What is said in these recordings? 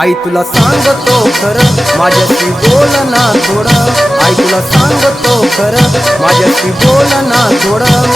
आई तुला सांगतो खरं माझ्याशी बोल ना थोडं. आई तुला सांगतो खरं माझ्याशी बोल ना थोडं.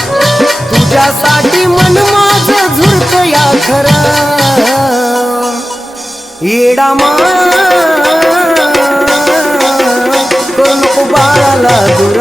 तुझ्यासाठी मन माझं झुरत या खरं. येडा मा करू नको बाळाला दूर.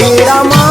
येडा मा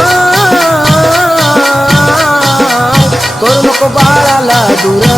करू नको बाळाला दूर.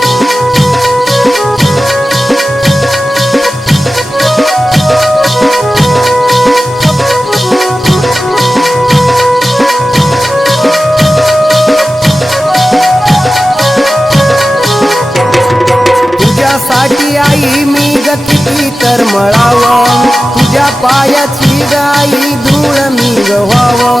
गाई आई मी ग किती तर मळावं. तुझ्या पायाची गाई धूळ मी गवावं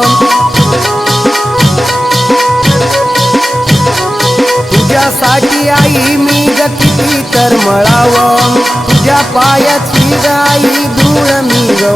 तुझ्यासाठी आई मी ग किती तर मळावं. तुझ्या पायाची गाई धूळ मी ग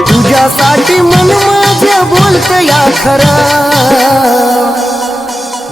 तुझ्यासाठी मन माझ्या बोलत या खरं.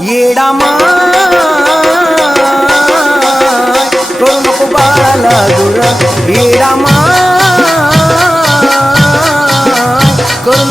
येडा मा करू नको बाळाला दूर येडा माय करू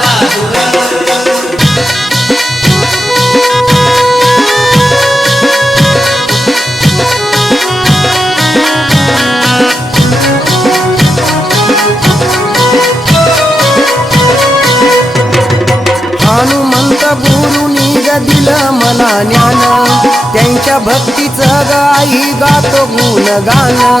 त्यांच्या भक्तीचं गाई गातो गुण गाणं.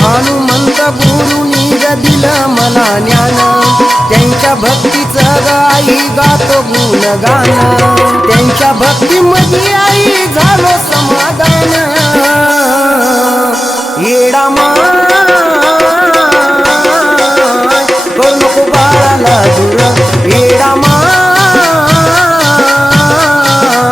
हनुमंत गुरुनी ग दिलं मला ज्ञान. त्यांच्या भक्तीचं गाई गातो गुण गाणं. त्यांच्या भक्ती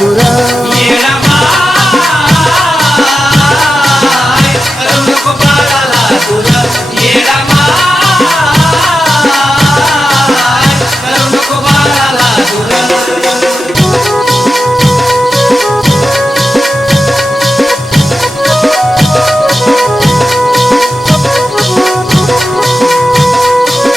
बाळाला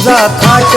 तुझा थाट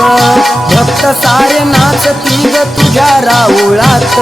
भक्त सारे नाच तीग तुझ्या राऊळात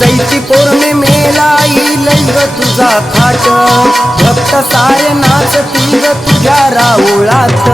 चैती पौर्णिमेला येईल ग तुझा खाट. भक्त सारे नाच तीग तुझ्या राऊळात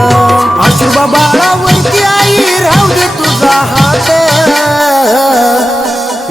आशुबा बाळावरती आई राहू दे तुझा हात.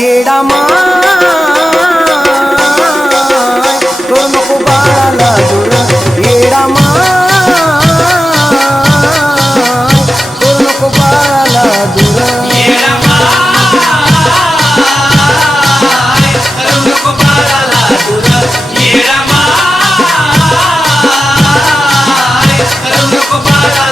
येडा मा